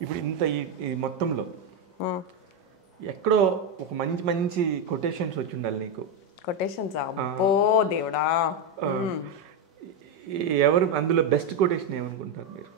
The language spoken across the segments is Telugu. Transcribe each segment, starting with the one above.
ఇప్పుడు ఇంత ఈ మొత్తంలో ఎక్కడో ఒక మంచి మంచి కొటేషన్స్ వచ్చి ఉండాలి నీకు. కొటేషన్స్? అబ్బో దేవుడా. ఎవరు అందులో బెస్ట్ కొటేషన్ ఏమనుకుంటారు మీరు?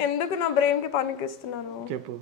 ఎందుకు నా బ్రెయిన్కి పనికిస్తున్నారు చెప్పు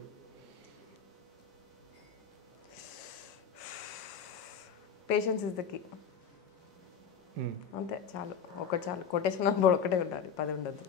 పేషెన్స్ ఇస్ ద కీ. అంతే చాలు. ఒకటి చాలు. కొటేషన్ ఒకటే ఉండాలి. పది ఉండదు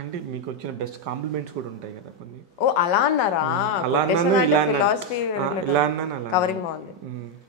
అంటే మీకు వచ్చిన బెస్ట్ కాంప్లిమెంట్స్ కూడా ఉంటాయి కదా కొన్ని. ఓ అలా అన్నారా? అలా అన్నాను ఇలా అన్నాను. ఇలా అన్నాను అలా కవరింగ్ బాగుంది.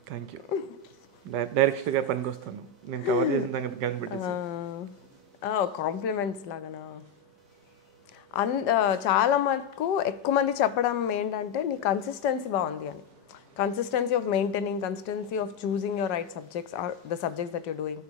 థ్యాంక్ యూ డైరెక్ట్గా పనికి వస్తాను నేను కవర్ చేసిన సంగతి కనిపెట్టేసి కాంప్లిమెంట్స్ లాగానా? అన్ చాలా మటుకు ఎక్కువ మంది చెప్పడం ఏంటంటే నీ కన్సిస్టెన్సీ బాగుంది అని. Consistency of maintaining consistency of choosing your right subjects or the subjects that you're doing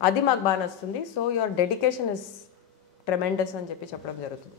అది మాకు బాగా నచ్చుతుంది. So your dedication is tremendous అని చెప్పి చెప్పడం జరుగుతుంది.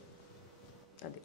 అది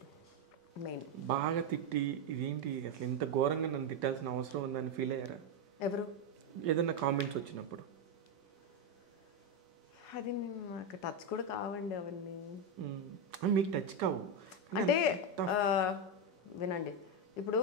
మెయిన్. బాగా తిట్టి ఇదేంటి అసలు ఇంత ఘోరంగా నన్ను తిట్టాల్సిన అవసరం ఉందని ఫీల్ అయ్యారా? ఎవరు? ఏదైనా కామెంట్స్ వచ్చినప్పుడు. అది నాకు టచ్ కూడా కావండి అవన్నీ. మీకు టచ్ కావు. అంటే వినండి. ఇప్పుడు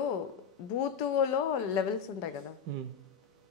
బూతులో లెవెల్స్ ఉంటాయి కదా.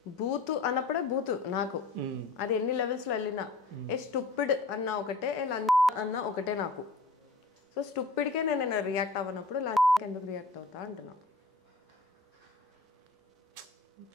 బూతు అన్నప్పుడే బూతు నాకు. అది ఎన్ని లెవెల్స్లో వెళ్ళినా. ఏ స్టూపిడ్ అన్న ఒకటే అన్న ఒకటే నాకు. సో స్టూపిడ్కే నేను రియాక్ట్ అవ్వనప్పుడు లంచ్కి ఎందుకు రియాక్ట్ అవుతా అంటున్నా.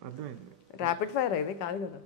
అర్థమైంది. ర్యాపిడ్ ఫైర్ ఇది కాదు కదా.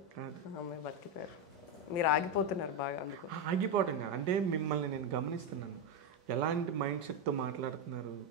అమ్మాయి బతికిపోయారు మీరు ఆగిపోతున్నారు బాగా అందుకు. ఆగిపోవటం కాదు. అంటే మిమ్మల్ని నేను గమనిస్తున్నాను. ఎలాంటి మైండ్ సెట్తో మాట్లాడుతున్నారు?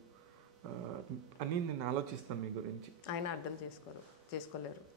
అని నేను ఆలోచిస్తాను మీ గురించి. ఆయన అర్థం చేసుకోరు చేసుకోలేరు.